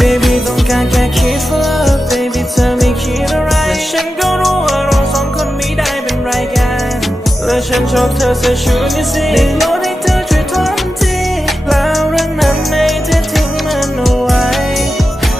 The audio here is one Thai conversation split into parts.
baby ต้องการแค่คิด for love baby เธอไม่คิดอะไรและฉันก็รู้ว่าเราสองคนไม่ได้เป็นไรกัน และฉันชอบเธอใส่ชุดนี้สิได้โปรดให้เธอช่วยทนทีแล้วเรื่องนั้นไม่เธอทิ้งมันเอาไว้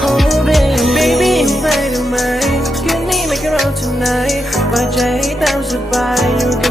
Oh baby baby ไปได้ไหมคืนนี้ไม่กับเรา tonight ปล่อยใจให้ตามสบายอยู่กับ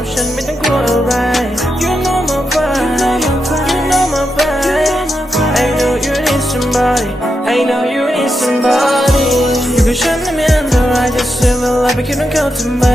ไปคิดว่าเขาทำไม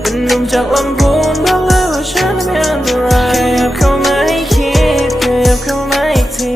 เป็นหนุ่มจากลำพูนบอกเลยว่าฉันไม่อันตรายขยับเข้ามาให้คิดขยับเข้ามาอีกที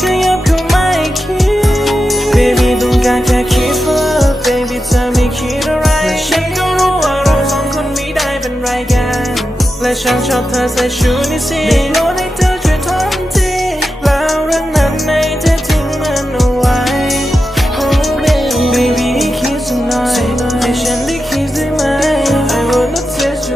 ขยับเข้ามาให้คิด Baby ต้องการแค่คิด for love Baby เธอไม่คิดอะไรและฉันก็รู้ว่าเราสองคนไม่ได้เป็นไรกันและฉันชอบเธอใส่ชุดนี้สิได้โปรดให้เธ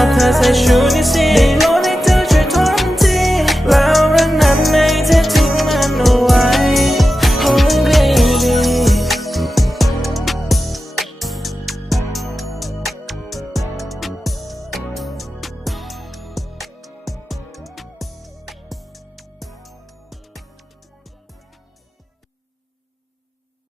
Nothing I should see